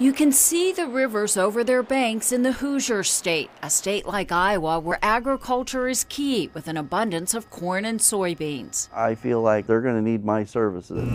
You can see the rivers over their banks in the Hoosier State, a state like Iowa where agriculture is key with an abundance of corn and soybeans. I feel like they're going to need my services.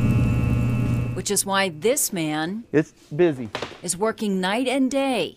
Which is why this man It's busy. is working night and day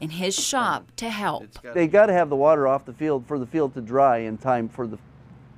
in his shop to help. They got to have the water off the field for the field to dry in time for the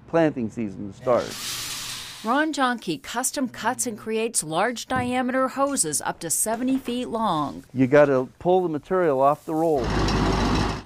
planting season to start. Ron Jahnke custom cuts and creates large diameter hoses up to 70 feet long. You got to pull the material off the roll.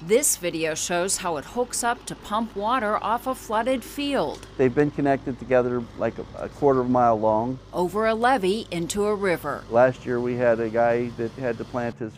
This video shows how it hooks up to pump water off a flooded field They've been connected together like a, a quarter of a mile long. over a levee into a river. Last year we had a guy that had to plant his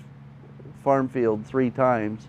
farm field three times.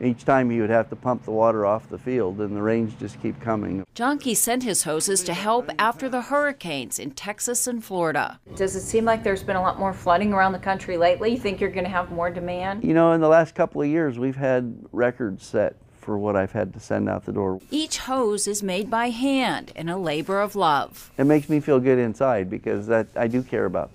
Each time he would have to pump the water off the field and the rains just keep coming. Jahnke sent his hoses to help after the hurricanes in Texas and Florida. Does it seem like there's been a lot more flooding around the country lately? You think you're going to have more demand? You know, in the last couple of years we've had records set for what I've had to send out the door. Each hose is made by hand in a labor of love. It makes me feel good inside because that I do care about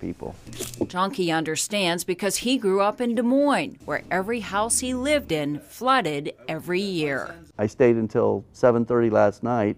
people. Jahnke understands because he grew up in Des Moines, where every house he lived in flooded every year. I stayed until 7:30 last night,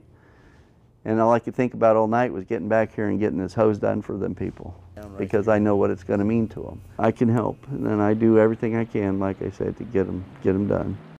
and all I could think about all night was getting back here and getting this hose done for them people because I know what it's going to mean to them. I can help, and I do everything I can, like I said, to get them get them done.